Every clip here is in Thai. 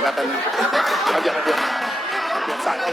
พี่ขอแบบนึงเอาอย่างเดียวเดี๋ยวสายให้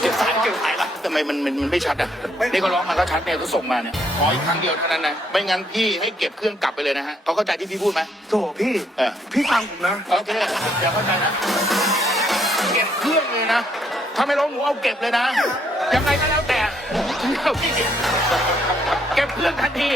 เก็บสายเก็บสายละทำไมมันมันมันไม่ชัดอะนี่ก็ร้องมาก็ชัดเนี่ยก็ส่งมาเนี่ยขออีกครั้งเดียวเท่านั้นนะไม่งั้นพี่ให้เก็บเครื่องกลับไปเลยนะฮะเขาเข้าใจที่พี่พูดไหมโถพี่ เออพี่ฟังผมนะ โอเคเดี๋ยวเข้าใจนะเก็บเครื่องเลยนะถ้าไม่ร้องหนูเอาเก็บเลยนะยังไงก็แล้วแต่เอาพี่เก็บเครื่องทันที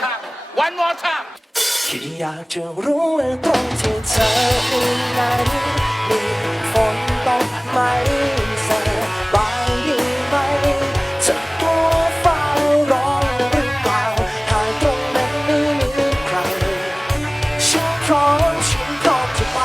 time one more time แค่อยากจะรู้ว่าตรงที่เธออยู่นั้นมีฝนตกไหมสบายดีไหมจะตัวเฝ้ารอหรือเปล่าหากตรงนั้นไม่มีใครฉันพร้อมฉันพร้อมจะไป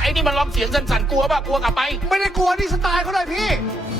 ไอ้นี่มันร้องเสียงสั่นๆกลัวป่ะกลัวกลับไป ไม่ได้กลัวนี่สไตล์เขาเลยพี่เ